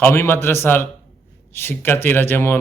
কমি মাদ্রাসার শিক্ষার্থীরা যেমন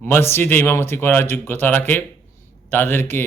মসজিদে ইমামতি করার যোগ্যতা রাখে, তাদেরকে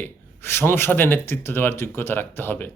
সংসদে নেতৃত্ব দেওয়ার যোগ্যতা রাখতে হবে।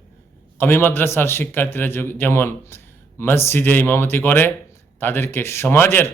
কমি মাদ্রাসার শিক্ষার্থীরা যেমন মসজিদে ইমামতি করে, তাদেরকে সমাজের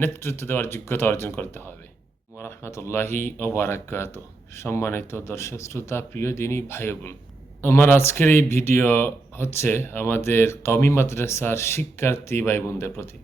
নেতৃত্ব দেওয়ার যোগ্যতা অর্জন করতে হবে। রহমতুল্লাহি ও বারাকাত সম্মানিত দর্শক, শ্রোতা, প্রিয় দিনী ভাই বোন আমার আজকের এই ভিডিও হচ্ছে আমাদের কমি মাদ্রাসার শিক্ষার্থী ভাই বোনদের প্রতি।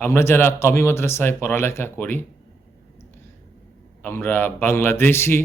আমরা যারা কমি মাদ্রাসায় পড়ালেখা করি, আমরা বাংলাদেশি,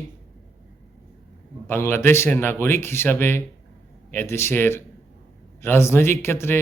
বাংলাদেশের নাগরিক হিসাবে এদেশের রাজনৈতিক ক্ষেত্রে,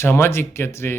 সামাজিক ক্ষেত্রে,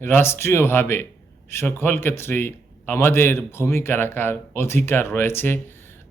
রাষ্ট্রীয়ভাবে সকল ক্ষেত্রেই আমাদের ভূমিকা রাখার অধিকার রয়েছে,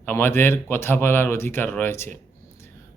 আমাদের কথা বলার অধিকার রয়েছে।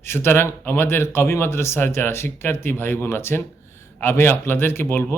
সুতরাং আমাদের কবি মাদ্রাসার যারা শিক্ষার্থী ভাই বোন আছেন, আমি আপনাদেরকে বলব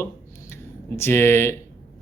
যে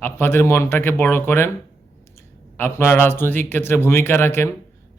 আপনাদের মনটাকে বড় করেন, আপনার রাজনৈতিক ক্ষেত্রে ভূমিকা রাখেন,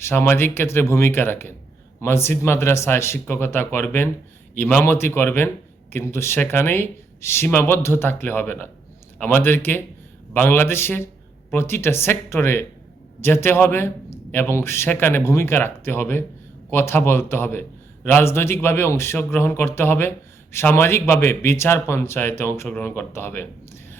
সামাজিক ক্ষেত্রে ভূমিকা রাখেন। মসজিদ, মাদ্রাসায় শিক্ষকতা করবেন, ইমামতি করবেন, কিন্তু সেখানেই সীমাবদ্ধ থাকলে হবে না। আমাদেরকে বাংলাদেশের প্রতিটা সেক্টরে যেতে হবে এবং সেখানে ভূমিকা রাখতে হবে, কথা বলতে হবে। রাজনৈতিকভাবে অংশগ্রহণ করতে হবে, সামাজিকভাবে বিচার পঞ্চায়েতে অংশগ্রহণ করতে হবে।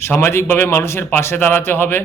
সামাজিকভাবে মানুষের পাশে দাঁড়াতে হবে,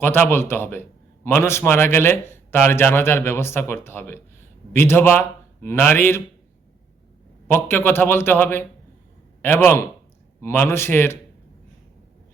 কথা বলতে হবে। মানুষ মারা গেলে তার জানাজার ব্যবস্থা করতে হবে। বিধবা, নারীর পক্ষে কথা বলতে হবে এবং মানুষের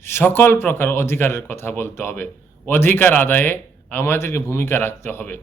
সকল প্রকার অধিকারের কথা বলতে হবে। অধিকার আদায়ে আমাদেরকে ভূমিকা রাখতে হবে।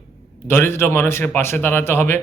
দরিদ্র মানুষের পাশে দাঁড়াতে হবে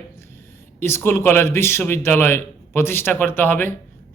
স্কুল, কলেজ, বিশ্ববিদ্যালয় প্রতিষ্ঠা করতে হবে।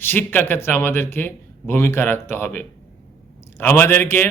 শিক্ষাক্ষেত্রে আমাদেরকে ভূমিকা রাখতে হবে। আমাদেরকে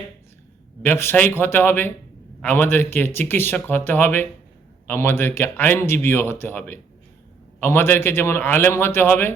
ব্যবসায়িক হতে হবে, আমাদেরকে চিকিৎসক হতে হবে, আমাদেরকে আইনজীবীও হতে হবে। আমাদেরকে যেমন আলেম হতে হবে,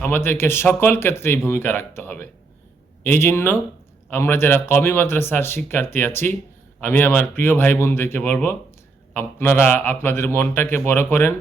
আমাদেরকে সকল ক্ষেত্রেই ভূমিকা রাখতে হবে। এই জন্য আমরা যারা কমি মাদ্রাসার শিক্ষার্থী আছি, আমি আমার প্রিয় ভাই বোনদেরকে বলব, আপনারা আপনাদের মনটাকে বড় করেন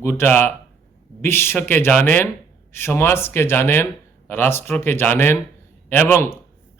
গোটা বিশ্বকে জানেন, সমাজকে জানেন, রাষ্ট্রকে জানেন এবং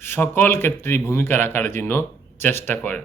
সকল ক্ষেত্রেই ভূমিকা রাখার জন্য চেষ্টা করেন।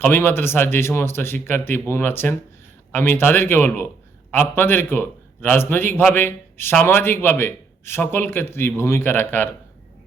কমি মাদ্রাসার যে সমস্ত শিক্ষার্থী, বোন আছেন, আমি তাদেরকে বলব, আপনাদেরকেও রাজনৈতিকভাবে, সামাজিকভাবে সকল ক্ষেত্রেই ভূমিকা রাখার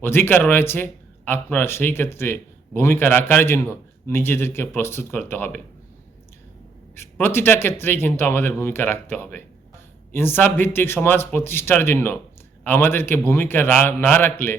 অধিকার রয়েছে। আপনারা সেই ক্ষেত্রে ভূমিকা রাখার জন্য নিজেদেরকে প্রস্তুত করতে হবে। প্রতিটা ক্ষেত্রেই কিন্তু আমাদের ভূমিকা রাখতে হবে। ইনসাফ ভিত্তিক সমাজ প্রতিষ্ঠার জন্য আমাদেরকে ভূমিকা না রাখলে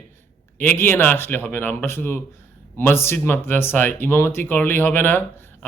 এগিয়ে না আসলে হবে না। আমরা শুধু মসজিদ, মাদ্রাসায় ইমামতি করলেই হবে না,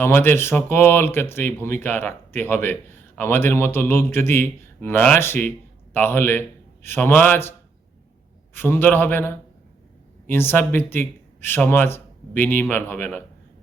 আমাদের সকল ক্ষেত্রেই ভূমিকা রাখতে হবে। আমাদের মতো লোক যদি না আসি, তাহলে সমাজ সুন্দর হবে না, ইনসাফ ভিত্তিক সমাজ বিনির্মাণ হবে না।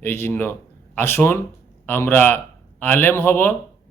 এই জন্য আসুন, আমরা আলেম হব,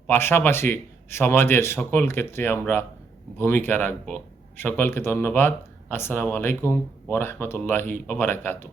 পাশাপাশি সমাজের সকল ক্ষেত্রে আমরা ভূমিকা রাখব। সকলকে ধন্যবাদ। আসসালামু আলাইকুম ওরহমতুল্লাহি ওবরাকাতু